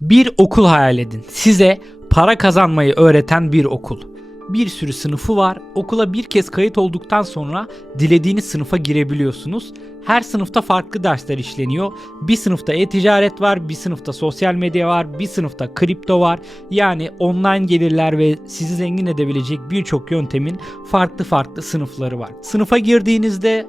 Bir okul hayal edin. Size para kazanmayı öğreten bir okul. Bir sürü sınıfı var. Okula bir kez kayıt olduktan sonra dilediğiniz sınıfa girebiliyorsunuz. Her sınıfta farklı dersler işleniyor. Bir sınıfta e-ticaret var, bir sınıfta sosyal medya var, bir sınıfta kripto var. Yani online gelirler ve sizi zengin edebilecek birçok yöntemin farklı farklı sınıfları var. Sınıfa girdiğinizde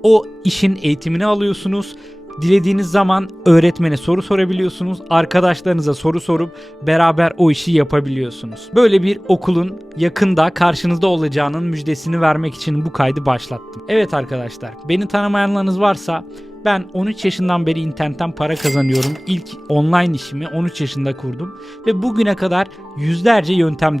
o işin eğitimini alıyorsunuz. Dilediğiniz zaman öğretmene soru sorabiliyorsunuz. Arkadaşlarınıza soru sorup beraber o işi yapabiliyorsunuz. Böyle bir okulun yakında karşınızda olacağının müjdesini vermek için bu kaydı başlattım. Evet arkadaşlar, beni tanımayanlarınız varsa ben 13 yaşından beri internetten para kazanıyorum. İlk online işimi 13 yaşında kurdum ve bugüne kadar yüzlerce yöntem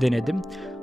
denedim.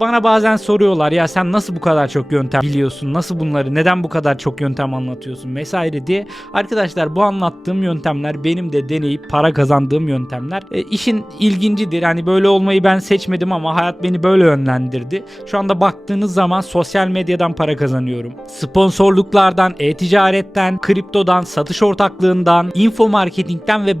Bana bazen soruyorlar ya sen nasıl bu kadar çok yöntem biliyorsun? Nasıl bunları neden bu kadar çok yöntem anlatıyorsun vesaire diye. Arkadaşlar bu anlattığım yöntemler benim de deneyip para kazandığım yöntemler. E, işin ilgincidir. Hani böyle olmayı ben seçmedim ama hayat beni böyle yönlendirdi. Şu anda baktığınız zaman sosyal medyadan para kazanıyorum. Sponsorluklardan, e-ticaretten, kriptodan, satış ortaklığından, info marketingten ve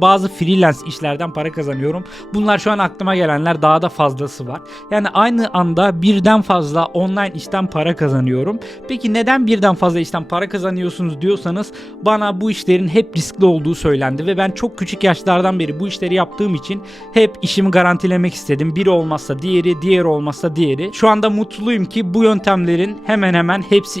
bazı freelance işlerden para kazanıyorum. Bunlar şu an aklıma gelenler daha da fazlası var. Yani aynı anda birden fazla online işten para kazanıyorum. Peki neden birden fazla işten para kazanıyorsunuz diyorsanız bana bu işlerin hep riskli olduğu söylendi ve ben çok küçük yaşlardan beri bu işleri yaptığım için hep işimi garantilemek istedim. Biri olmazsa diğeri, diğeri olmazsa diğeri. Şu anda mutluyum ki bu yöntemlerin hemen hemen hepsi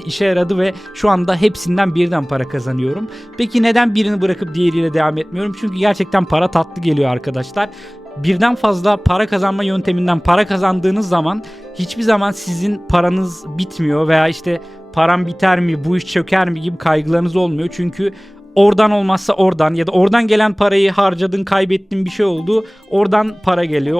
işe yaradı ve şu anda hepsinden birden para kazanıyorum. Peki neden birini bırakıp diğeriyle devam etmiyorum? Çünkü gerçekten para tatlı geliyor arkadaşlar birden fazla para kazanma yönteminden para kazandığınız zaman hiçbir zaman sizin paranız bitmiyor veya işte param biter mi, bu iş çöker mi gibi kaygılarınız olmuyor. Çünkü oradan olmazsa oradan ya da oradan gelen parayı harcadın, kaybettin bir şey oldu. Oradan para geliyor,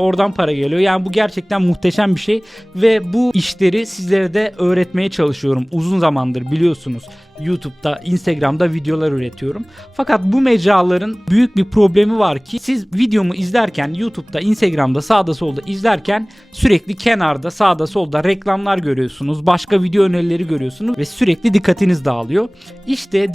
oradan para geliyor. Yani bu gerçekten muhteşem bir şey ve bu işleri sizlere de öğretmeye çalışıyorum. Uzun zamandır biliyorsunuz. YouTube'da, Instagram'da videolar üretiyorum. Fakat bu mecraların büyük bir problemi var ki siz videomu izlerken YouTube'da, Instagram'da sağda solda izlerken sürekli kenarda sağda solda reklamlar görüyorsunuz. Başka video önerileri görüyorsunuz ve sürekli dikkatiniz dağılıyor. İşte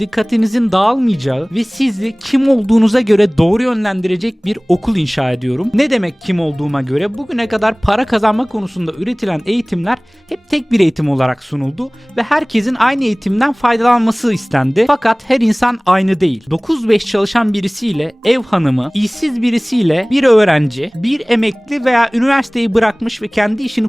dikkatinizin dağılmayacağı ve sizi kim olduğunuza göre doğru yönlendirecek bir okul inşa ediyorum. Ne demek kim olduğuma göre? Bugüne kadar para kazanma konusunda üretilen eğitimler hep tek bir eğitim olarak sunuldu ve herkesin aynı eğitimden faydalanması istendi. Fakat her insan aynı değil. 9-5 çalışan birisiyle ev hanımı, işsiz birisiyle bir öğrenci, bir emekli veya üniversiteyi bırakmış ve kendi işini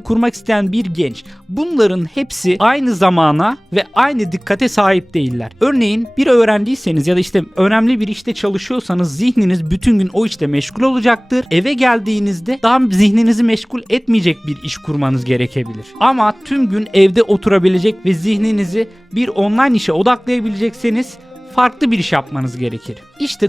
kurmak isteyen bir genç. Bunların hepsi aynı zamana ve aynı dikkate sahip değiller. Örneğin bir öğrenciyseniz ya da işte önemli bir işte çalışıyorsanız zihniniz bütün gün o işte meşgul olacaktır. Eve geldiğinizde daha zihninizi meşgul etmeyecek bir iş kurmanız gerekebilir. Ama tüm gün evde oturabilecek ve zihninizi bir online işe odaklayabilecekseniz farklı bir iş yapmanız gerekir. İşte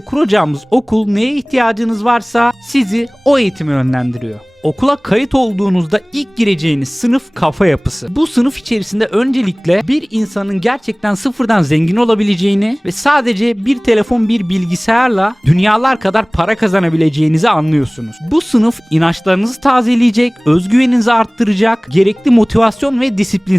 kuracağımız okul neye ihtiyacınız varsa sizi o eğitime yönlendiriyor. Okula kayıt olduğunuzda ilk gireceğiniz sınıf kafa yapısı. Bu sınıf içerisinde öncelikle bir insanın gerçekten sıfırdan zengin olabileceğini ve sadece bir telefon bir bilgisayarla dünyalar kadar para kazanabileceğinizi anlıyorsunuz. Bu sınıf inançlarınızı tazeleyecek, özgüveninizi arttıracak, gerekli motivasyon ve disiplin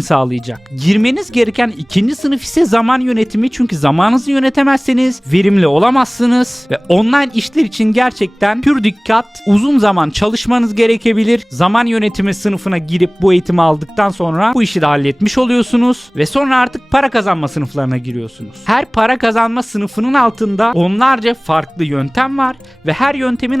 sağlayacak. Girmeniz gereken ikinci sınıf ise zaman yönetimi çünkü zamanınızı yönetemezseniz verimli olamazsınız ve online işler için gerçekten pür dikkat uzun zaman çalışmanız gerekebilir. Zaman yönetimi sınıfına girip bu eğitimi aldıktan sonra bu işi de halletmiş oluyorsunuz ve sonra artık para kazanma sınıflarına giriyorsunuz. Her para kazanma sınıfının altında onlarca farklı yöntem var ve her yöntemin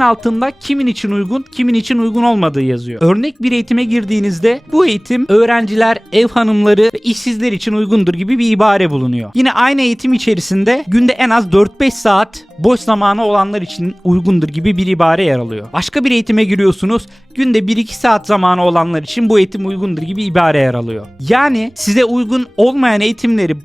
altında kimin için uygun, kimin için uygun olmadığı yazıyor. Örnek bir eğitime girdiğinizde bu eğitim öğrenciler, ev hanımları ve işsizler için uygundur gibi bir ibare bulunuyor. Yine aynı eğitim içerisinde günde en az 4-5 saat boş zamanı olanlar için uygundur gibi bir ibare yer alıyor. Başka bir eğitime giriyorsunuz. Günde 1-2 saat zamanı olanlar için bu eğitim uygundur gibi ibare yer alıyor. Yani size uygun olmayan eğitimleri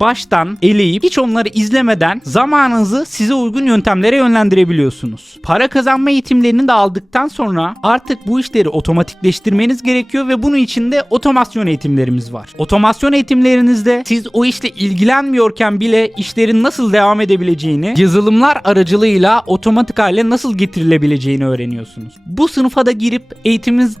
baştan eleyip hiç onları izlemeden zamanınızı size uygun yöntemlere yönlendirebiliyorsunuz. Para kazanma eğitimlerini de aldıktan sonra artık bu işleri otomatikleştirmeniz gerekiyor ve bunun için de otomasyon eğitimlerimiz var. Otomasyon eğitimlerinizde siz o işle ilgilenmiyorken bile işlerin nasıl devam edebileceğini yazılımlar arasında aracılığıyla otomatik hale nasıl getirilebileceğini öğreniyorsunuz. Bu sınıfa da girip eğitiminizi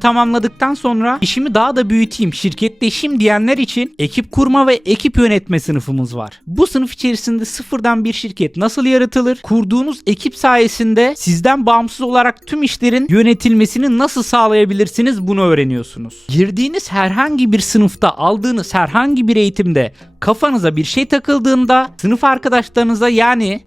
tamamladıktan sonra işimi daha da büyüteyim, şirketleşeyim diyenler için ekip kurma ve ekip yönetme sınıfımız var. Bu sınıf içerisinde sıfırdan bir şirket nasıl yaratılır? Kurduğunuz ekip sayesinde sizden bağımsız olarak tüm işlerin yönetilmesini nasıl sağlayabilirsiniz bunu öğreniyorsunuz. Girdiğiniz herhangi bir sınıfta aldığınız herhangi bir eğitimde kafanıza bir şey takıldığında sınıf arkadaşlarınıza yani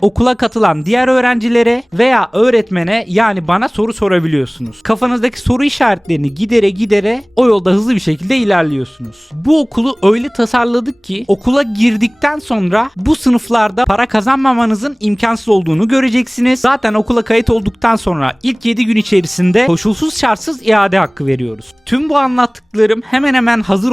okula katılan diğer öğrencilere veya öğretmene yani bana soru sorabiliyorsunuz. Kafanızdaki soru işaretlerini gidere gidere o yolda hızlı bir şekilde ilerliyorsunuz. Bu okulu öyle tasarladık ki okula girdikten sonra bu sınıflarda para kazanmamanızın imkansız olduğunu göreceksiniz. Zaten okula kayıt olduktan sonra ilk 7 gün içerisinde koşulsuz şartsız iade hakkı veriyoruz. Tüm bu anlattıklarım hemen hemen hazır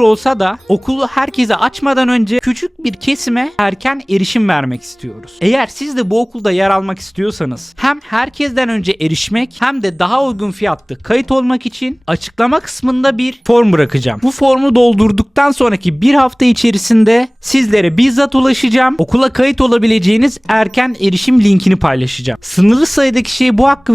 olsa da okulu herkese açmadan önce küçük bir kesime erken erişim vermek istiyoruz. Eğer siz de bu okulda yer almak istiyorsanız hem herkesten önce erişmek hem de daha uygun fiyatlı kayıt olmak için açıklama kısmında bir form bırakacağım. Bu formu doldurduktan sonraki bir hafta içerisinde sizlere bizzat ulaşacağım. Okula kayıt olabileceğiniz erken erişim linkini paylaşacağım. Sınırlı sayıda kişiye bu hakkı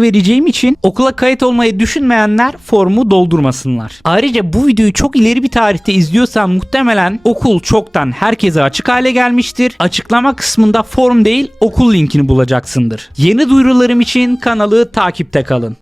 vereceğim için okula kayıt olmayı düşünmeyenler formu doldurmasınlar. Ayrıca bu videoyu çok ileri bir tarihte izliyorsan muhtemelen okul çoktan herkese açık hale gelmiştir. Açıklama kısmında form değil okul linkini bulacaksındır. Yeni duyurularım için kanalı takipte kalın.